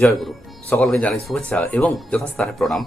জয়গুরু সকলকে জানাই শুভেচ্ছা এবং যথাস্থানে প্রণাম।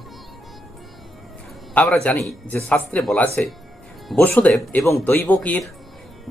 আমরা জানি যে শাস্ত্রে বলা আছে, বসুদেব এবং দৈবকীর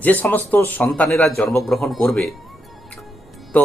যে সমস্ত সন্তানেরা জন্মগ্রহণ করবে, তো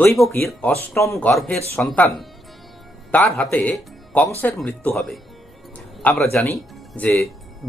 দৈবকীর অষ্টম গর্ভের সন্তান, তার হাতে কংসের মৃত্যু হবে। আমরা জানি যে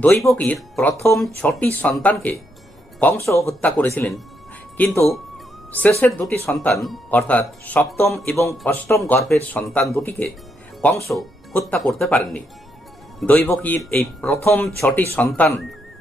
দৈবকীর প্রথম ছটি সন্তানকে কংস হত্যা করেছিলেন, কিন্তু শেষের দুটি সন্তান, অর্থাৎ সপ্তম এবং অষ্টম গর্ভের সন্তান দুটিকে কংস হত্যা করতে পারেননি। দৈবকীর এই প্রথম ছটি সন্তান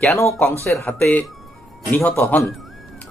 কেন কংসের হাতে নিহত হন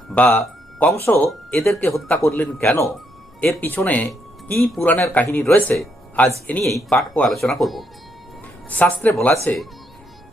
বা কংস এদেরকে হত্যা করলেন কেন? এর পিছনে কি পুরাণের কাহিনী রয়েছে? আজ এ নিয়েই পাঠ ও আলোচনা করব। শাস্ত্রে বলাছে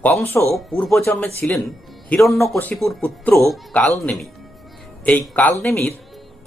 কংস পূর্বজন্মে ছিলেন হিরণ্যকশিপুর পুত্র কালনেমি। এই কালনেমির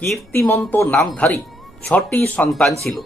কীর্তিমন্ত নামধারী ছটি সন্তান ছিল।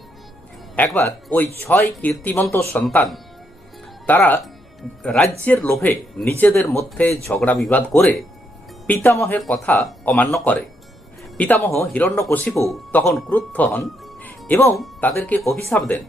একবার ওই ছয় কীর্তিমন্ত সন্তান, তারা রাজ্যের লোভে নিজেদের মধ্যে ঝগড়া বিবাদ করে পিতামহের কথা অমান্য করে। পিতামহ হিরণ্যকশিপু তখন ক্রুদ্ধ হন এবং তাদেরকে অভিশাপ দেন।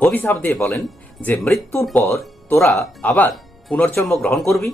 অভিশাপ দিয়ে বলেন যে, মৃত্যুর পর তোরা আবার পুনর্জন্ম গ্রহণ করবি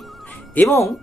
এবং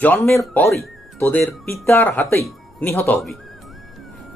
জন্মের পরই তোদের পিতার হাতেই নিহত হবি।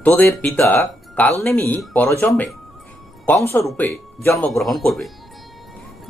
তোদের পিতা কালনেমি পরজন্মে কংসরূপে জন্মগ্রহণ করবে।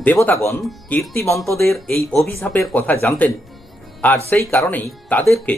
দেবতাগণ কীর্তিমন্তদের এই অভিশাপের কথা জানতেন, আর সেই কারণেই তাদেরকে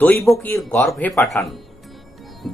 দৈবকীর গর্ভে পাঠান।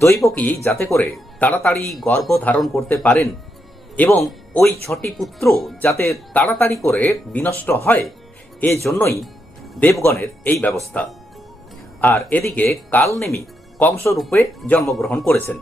দৈবকী যাতে করে তাড়াতাড়ি গর্ভ ধারণ করতে পারেন এবং ওই ছটি পুত্র যাতে তাড়াতাড়ি করে বিনষ্ট হয়, এজন্যই দেবগণের এই ব্যবস্থা। আর এদিকে কালনেমি কংসরূপে জন্মগ্রহণ করেছেন।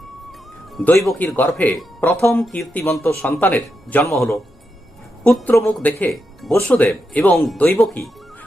দৈবকীর গর্ভে প্রথম কীর্তিমন্ত সন্তানের জন্ম হল। পুত্রমুখ দেখে বসুদেব এবং দৈবকী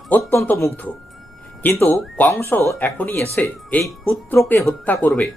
অত্যন্ত মুগ্ধ। কিন্তু কংস এখনই এসে এই পুত্রকে হত্যা করবে।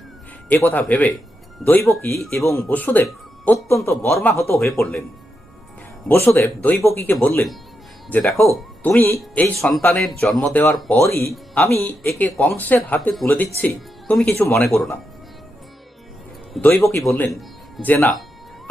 একথা ভেবে দৈবকী এবং বসুদেব অত্যন্ত মর্মাহত হয়ে পড়লেন। বসুদেব দৈবকীকে বললেন, যে দেখো, তুমি এই সন্তানের জন্ম দেওয়ার পরই আমি একে কংসের হাতে তুলে দিচ্ছি। তুমি কিছু মনে করো না। দৈবকী বললেন, যে না,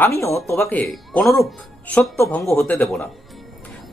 আমিও তোমাকে কোনরূপ সত্যভঙ্গ হতে দেব না।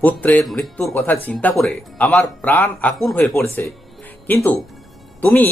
পুত্রের মৃত্যুর কথা চিন্তা করে আমার প্রাণ আকুল হয়ে পড়ছে। কিন্তু তুমি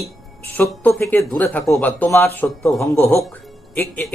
সত্য থেকে দূরে থাকো বা তোমার সত্যভঙ্গ হোক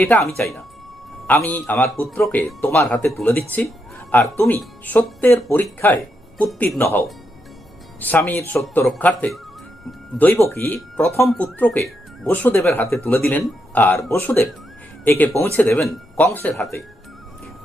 এটা আমি চাই না। আমি আমার পুত্রকে তোমার হাতে তুলে দিচ্ছি, আর তুমি সত্যের পরীক্ষায় উত্তীর্ণ হও। স্বামীর সত্য রক্ষার্থে দৈবকী প্রথম পুত্রকে বসুদেবের হাতে তুলে দিলেন আর বসুদেব একে পৌঁছে দেবেন কংসের হাতে।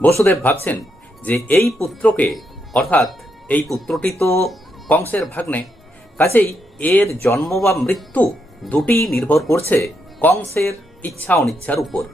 বসুদেব ভাবছেন যে এই পুত্রকে, অর্থাৎ এই পুত্রটি তো কংসের ভাগ্নে, কাজেই এর জন্ম বা মৃত্যু দুটি নির্ভর করছে কংসের ইচ্ছা অনিচ্ছার উপর।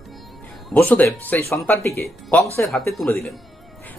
বসুদেব সেই সন্তানটিকে কংসের হাতে তুলে দিলেন।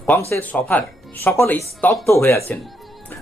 কংসের সভার সকলেই স্তব্ধ হয়ে আছেন।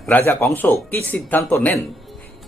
রাজা কংস কি সিদ্ধান্ত নেন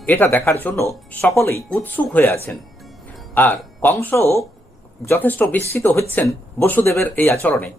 এটা দেখার জন্য সকলেই উৎসুক হয়ে আছেন। আর কংস যথেষ্ট বিস্মিত হচ্ছেন বসুদেবের এই আচরণে।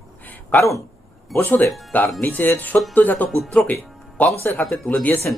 কারণ বসুদেব তার নিজের সত্যজাত পুত্রকে কংসের হাতে তুলে দিয়েছেন।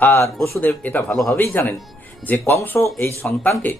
আর বসুদেব এটা ভালোভাবেই জানেন যে কংস এই সন্তানকে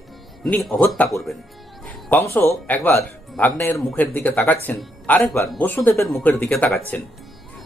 হত্যা করবেন। কংস একবার ভাগ্নের মুখের দিকে তাকাচ্ছেন, আরেকবার বসুদেবের মুখের দিকে তাকাচ্ছেন।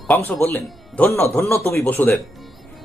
কংস বললেন, ধন্য ধন্য তুমি বসুদেব।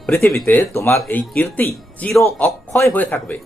পৃথিবীতে তোমার এই কীর্তি চির অক্ষয় হয়ে থাকবে।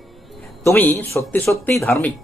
তুমি সত্যি সত্যিই ধার্মিক।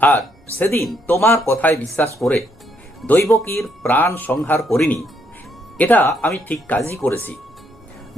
আর সেদিন তোমার কথায় বিশ্বাস করে দৈবকীর প্রাণ সংহার করিনি। এটা আমি ঠিক কাজই করেছি।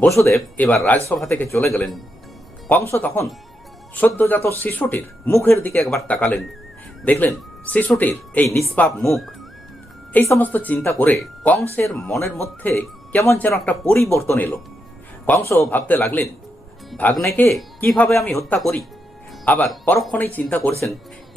বসুদেব এবার রাজসভা থেকে চলে গেলেন। কংস তখন সদ্যজাত শিশুটির মুখের দিকে একবার তাকালেন। দেখলেন শিশুটির এই নিষ্পাপ মুখ। এই সমস্ত চিন্তা করে কংসের মনের মধ্যে কেমন যেন একটা পরিবর্তন এলো। কংস ভাবতে লাগলেন, ভাগ্নেকে কীভাবে আমি হত্যা করি? আবার পরক্ষণেই চিন্তা করছেন,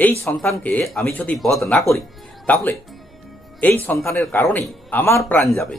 এই সন্তানকে আমি যদি বধ না করি, তাহলে এই সন্তানের কারণেই আমার প্রাণ যাবে।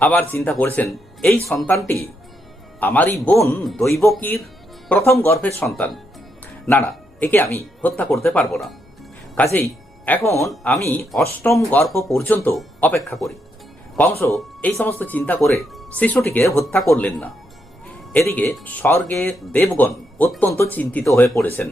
আবার চিন্তা করেছেন, এই সন্তানটি আমারই বোন দৈবকীর প্রথম গর্ভের সন্তান। না না, একে আমি হত্যা করতে পারব না। কাজেই এখন আমি অষ্টম গর্ভ পর্যন্ত অপেক্ষা করি। কংস এই সমস্ত চিন্তা করে শিশুটিকে হত্যা করলেন না। এদিকে স্বর্গে দেবগণ অত্যন্ত চিন্তিত হয়ে পড়েছেন,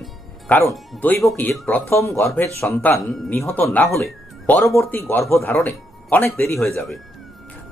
কারণ দৈবকীর প্রথম গর্ভের সন্তান নিহত না হলে পরবর্তী গর্ভধারণে অনেক দেরি হয়ে যাবে।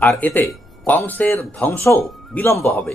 আর এতে কংসের ধ্বংসও বিলম্ব হবে।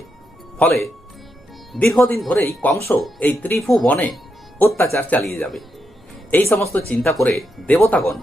ফলে দীর্ঘদিন ধরেই কংস এই ত্রিভু বনে অত্যাচার চালিয়ে যাবে। এই সমস্ত চিন্তা করে দেবতাগণ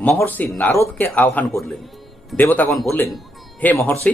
মহর্ষি নারদকে আহ্বান করলেন। দেবতাগণ বললেন, হে মহর্ষি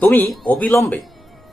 তুমি অবিলম্বে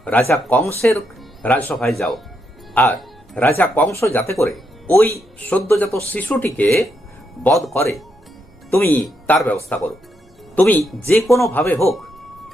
রাজা কংসের রাজসভায় যাও আর রাজা কংস যাতে করে ওই সদ্যজাত শিশুটিকে বধ করে। তুমি তার ব্যবস্থা করো। তুমি যে কোনো ভাবে হোক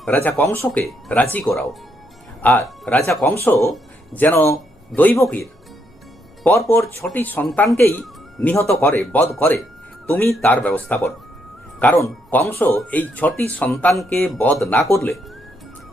রাজা কংসকে রাজি করাও। আর রাজা কংস যেন দৈবকীর পরপর ছটি সন্তানকেই নিহত করে, বধ করে, তুমি তার ব্যবস্থা করো। কারণ কংস এই ছটি সন্তানকে বধ না করলে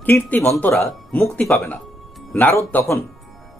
কীর্তিমন্তরা মুক্তি পাবে না। নারদ তখন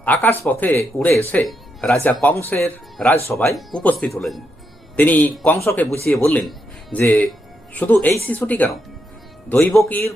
আকাশপথে উড়ে এসে রাজা কংসের রাজসভায় উপস্থিত হলেন। তিনি কংসকে বুঝিয়ে বললেন যে, শুধু এই শিশুটি কেন? দৈবকীর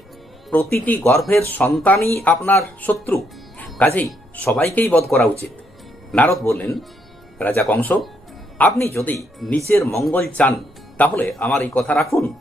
প্রতিটি গর্ভের সন্তানই আপনার শত্রু। কাজেই সবাইকেই বধ করা উচিত। নারদ বললেন, রাজা কংস, আপনি যদি নিজের মঙ্গল চান, তাহলে আমার এই কথা রাখুন।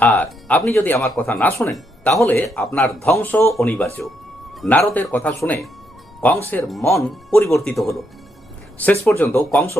আর আপনি যদি আমার কথা না শোনেন তাহলে আপনার ধ্বংস অনিবার্য। নারদের কথা শুনে কংসের মন পরিবর্তিত হলো। শেষ পর্যন্ত কংস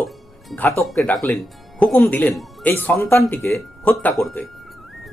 ঘাতককে ডাকলেন, হুকুম দিলেন এই সন্তানটিকে হত্যা করতে।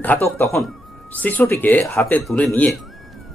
ঘাতক তখন শিশুটিকে হাতে তুলে নিয়ে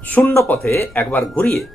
শূন্য পথে একবার ঘুরিয়ে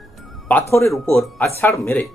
পাথরের উপর আছাড় মেরে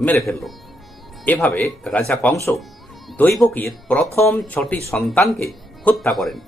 মেরে ফেলল। এভাবে রাজা কংস দৈবকীর প্রথম ছটি সন্তানকে হত্যা করেন।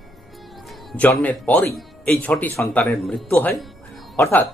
জন্মের পরই এই ছটি সন্তানের মৃত্যু হয়। অর্থাৎ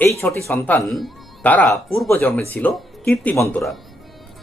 এই ছটি সন্তান তারা পূর্বজন্মে ছিল কীর্তিমন্তরা।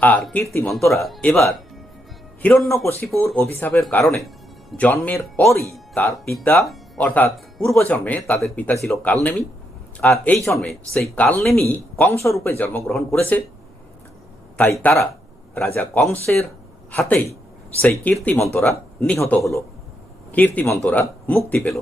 আর কীর্তিমন্তরা এবার হিরণ্যকশিপুর অভিশাপের কারণে জন্মের পরই তার পিতা, অর্থাৎ পূর্বজন্মে তাদের পিতা ছিল কালনেমি। আর এই জন্মে সেই কালনেমি কংসরূপে জন্মগ্রহণ করেছে। তাই তারা রাজা কংসের হাতেই সেই কীর্তিমন্তরা নিহত হল। কীর্তিমন্তরা মুক্তি পেল।